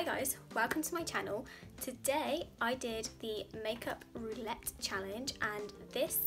Hi guys, welcome to my channel. Today I did the makeup roulette challenge and this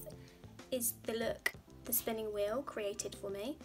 is the look the spinning wheel created for me.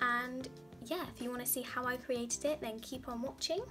And yeah, if you want to see how I created it then keep on watching.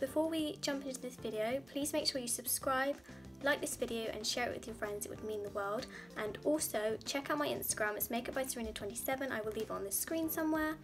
Before we jump into this video, please make sure you subscribe, like this video and share it with your friends, it would mean the world. And also check out my Instagram, it's makeup by Serena27, I will leave it on the screen somewhere.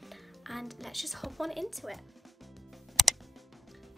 And let's just hop on into it.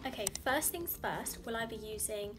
Okay, first things first, will I be using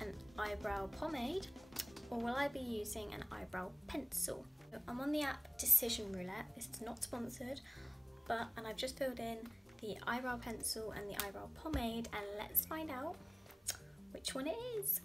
an eyebrow pomade or will I be using an eyebrow pencil? I'm on the app Decision Roulette, this is not sponsored, but, and I've just filled in the eyebrow pencil and the eyebrow pomade and let's find out which one it is.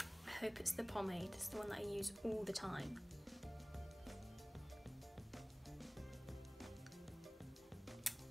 I hope it's the pomade, it's the one that I use all the time.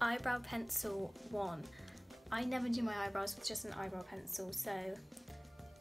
Eyebrow pencil one. I never do my eyebrows with just an eyebrow pencil, so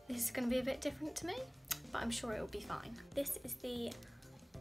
this is going to be a bit different to me, but I'm sure it will be fine. This is the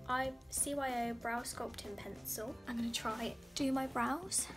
I CYO Brow Sculpting Pencil. I'm going to try do my brows.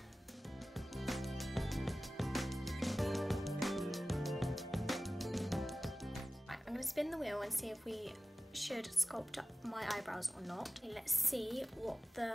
Right, I'm going to spin the wheel and see if we should sculpt up my eyebrows or not. Okay, let's see what the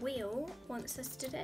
wheel wants us to do.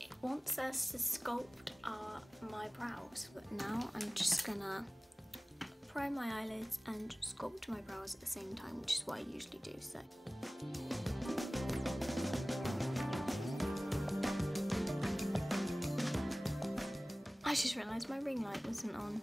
It wants us to sculpt our, my brows, but now I'm just gonna prime my eyelids and sculpt my brows at the same time, which is what I usually do. So. I just realised my ring light wasn't on.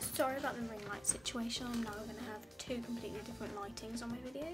Sorry about the ring light situation, I'm now going to have two completely different lightings on my video,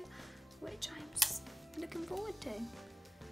which I'm looking forward to.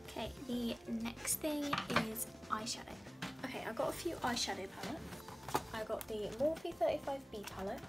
Okay, the next thing is eyeshadow. Okay, I got a few eyeshadow palettes. I got the Morphe 35B palette,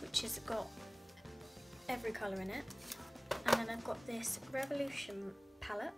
which has got every colour in it. And then I've got this Revolution palette,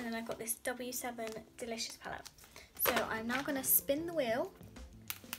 and then I've got this W7 Delicious palette. So I'm now going to spin the wheel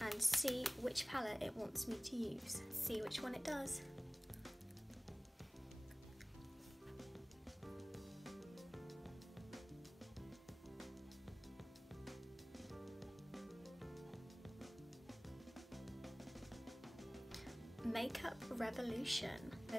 and see which palette it wants me to use. See which one it does. Makeup Revolution. So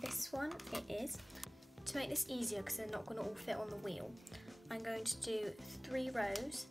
this one it is to make this easier, because they're not going to all fit on the wheel, I'm going to do three rows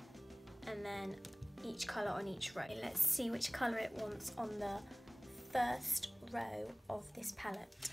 and then each colour on each row. Let's see which colour it wants on the first row of this palette.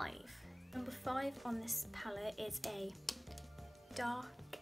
Five. Number five on this palette is a dark,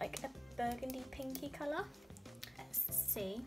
like a burgundy pinky colour. Let's see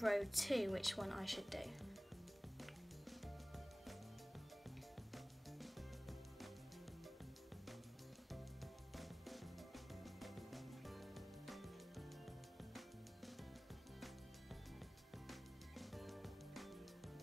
row two which one I should do.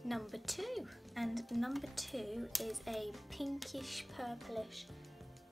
Number two. And number two is a pinkish purplish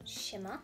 shimmer.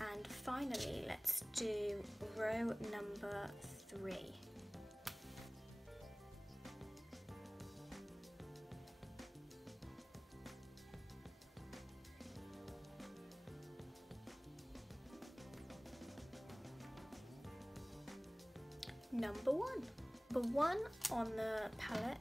And finally, let's do row number three. Number one. Number one on the palette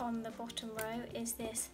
on the bottom row is this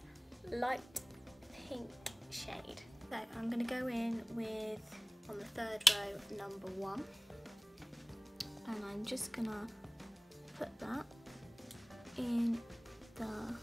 light pink shade. So I'm going to go in with, on the third row, number one. And I'm just going to put that in the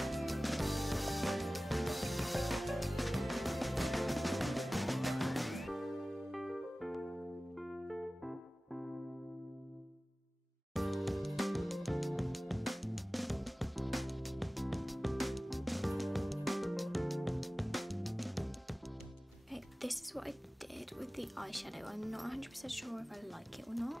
is what I did with the eyeshadow. I'm not 100% sure if I like it or not.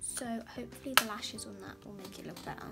So hopefully the lashes on that will make it look better.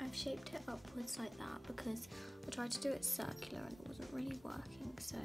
I've shaped it upwards like that because I tried to do it circular and it wasn't really working. So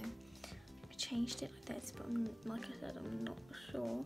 I changed it like this, but I'm, like I said, I'm not sure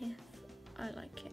if I like it.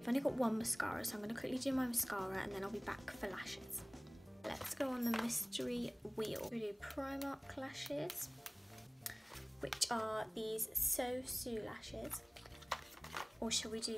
I've only got one mascara, so I'm going to quickly do my mascara and then I'll be back for lashes. Let's go on the mystery wheel. We do Primark lashes, which are these SoSu lashes. Or shall we do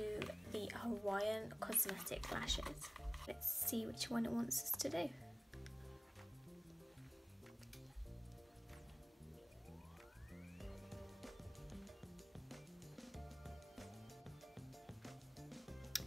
the Hawaiian Cosmetic lashes? Let's see which one it wants us to do.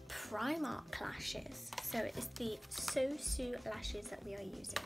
Primark lashes. So it's the SoSu lashes that we are using.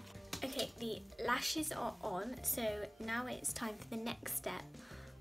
Okay, the lashes are on, so now it's time for the next step,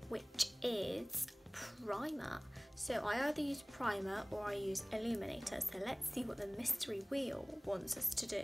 which is primer. So I either use primer or I use illuminator. So let's see what the mystery wheel wants us to do.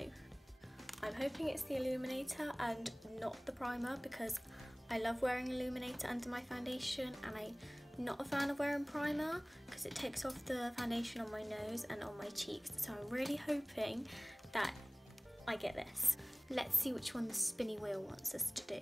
I'm hoping it's the illuminator and not the primer because I love wearing illuminator under my foundation and I'm not a fan of wearing primer because it takes off the foundation on my nose and on my cheeks. So I'm really hoping that I get this. Let's see which one the spinny wheel wants us to do.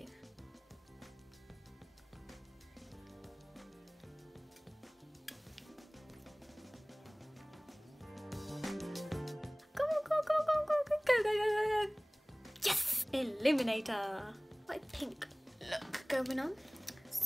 Illuminator. Quite pink look going on.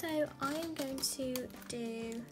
So I am going to do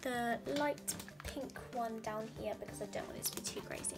the light pink one down here because I don't want it to be too crazy.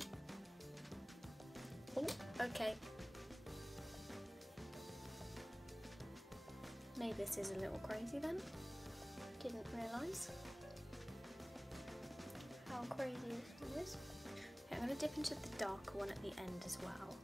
Okay. Maybe this is a little crazy then. Didn't realise how crazy this is. Okay, I'm going to dip into the darker one at the end as well.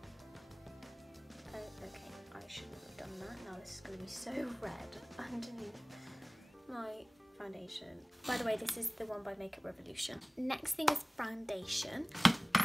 Oh, okay, shouldn't have done that. Now this is going to be so red underneath my foundation. By the way, this is the one by Makeup Revolution. Next thing is foundation.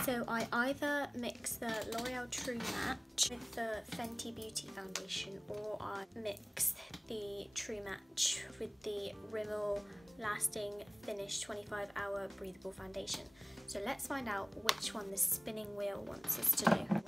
So I either mix the L'Oreal True Match with the Fenty Beauty foundation or I mix the True Match with the Rimmel Lasting Finish 25 Hour Breathable Foundation. So let's find out which one the spinning wheel wants us to do.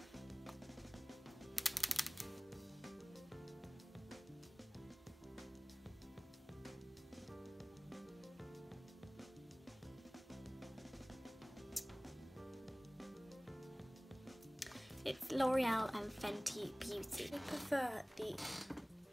L'Oreal and Fenty Beauty. I prefer the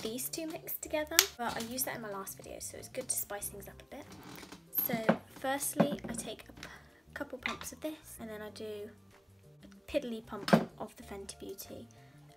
these two mixed together, but I used that in my last video, so it's good to spice things up a bit. So firstly, I take a couple pumps of this, and then I do a piddly pump of the Fenty Beauty,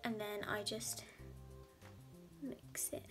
and then I just mix it.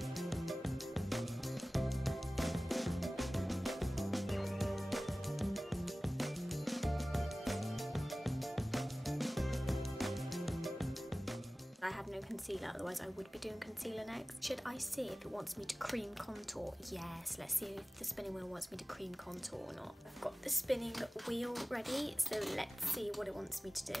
I have no concealer, otherwise I would be doing concealer next. Should I see if it wants me to cream contour? Yes, let's see if the spinning wheel wants me to cream contour or not. I've got the spinning wheel ready, so let's see what it wants me to do.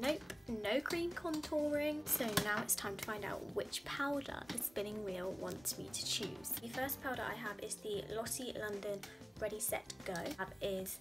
Nope, no cream contouring. So now it's time to find out which powder the spinning wheel wants me to choose. The first powder I have is the Lottie London Ready Set Go. That is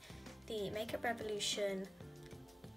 the Makeup Revolution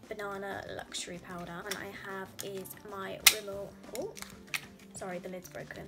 Banana Luxury Powder. And I have is my Rimmel, oh, sorry the lid's broken.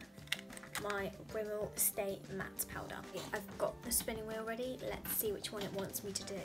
My Rimmel Stay Matte Powder. I've got the spinning wheel ready. Let's see which one it wants me to do.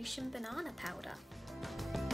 Revolution Banana Powder. I'm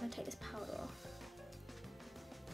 gonna take this powder off.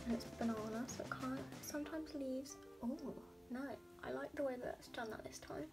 And it's banana, so it can't, sometimes leaves. Oh, no, I like the way that it's done that this time.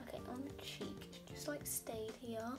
Okay, on the cheek, it just like stayed here,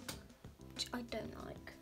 which I don't like.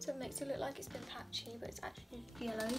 So it makes it look like it's been patchy, but it's actually yellow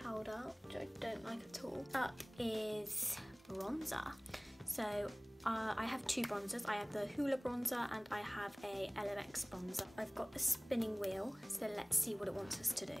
powder, which I don't like at all. Up is bronzer. So uh, I have two bronzers. I have the Hoola bronzer and I have a LMX bronzer. I've got the spinning wheel, so let's see what it wants us to do.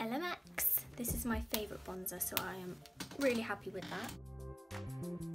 LMX. This is my favourite bronzer, so I am really happy with that.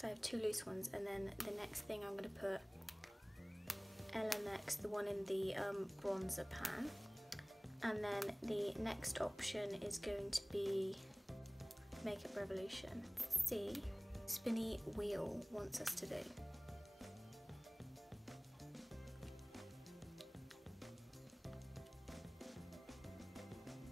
So I have two loose ones and then the next thing I'm going to put LMX, the one in the um, bronzer pan. And then the next option is going to be Makeup Revolution. Let's see spinny wheel wants us to do.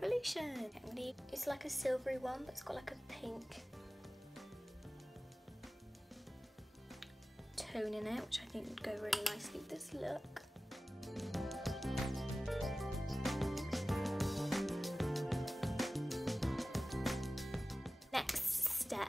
Revolution. It's like a silvery one, but it's got like a pink tone in it, which I think would go really nicely with this look. Next step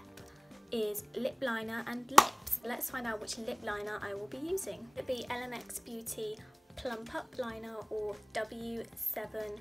is lip liner and lips. Let's find out which lip liner I will be using. It'll be LMX Beauty Plump Up Liner or W7,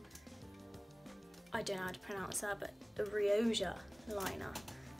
I don't know how to pronounce that, but the Rioja liner.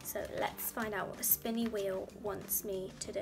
So let's find out what the spinny wheel wants me to do.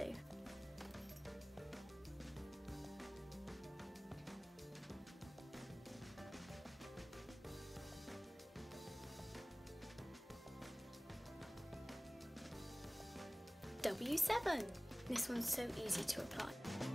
W7. This one's so easy to apply.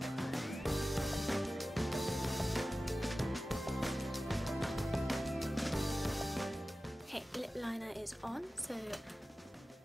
Liner is on, so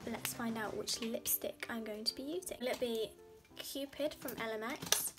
let's find out which lipstick I'm going to be using. Will it be Cupid from LMX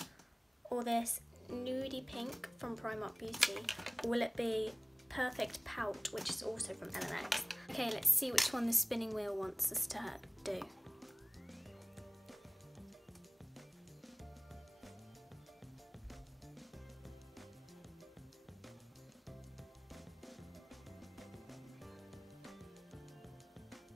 or this nudie pink from Primark Beauty? Or will it be Perfect Pout, which is also from LMX? Okay, let's see which one the spinning wheel wants us to do.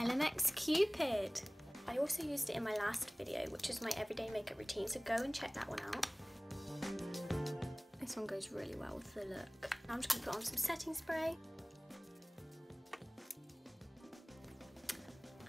LMX Cupid. I also used it in my last video, which is my everyday makeup routine, so go and check that one out. This one goes really well with the look. Now I'm just going to put on some setting spray.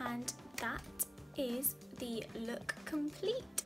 And that is the look complete.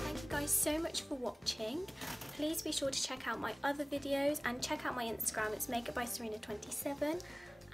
Thank you guys so much for watching please be sure to check out my other videos and check out my Instagram. It's Makeup by Serena27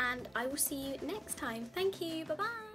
and I will see you next time. Thank you. Bye bye.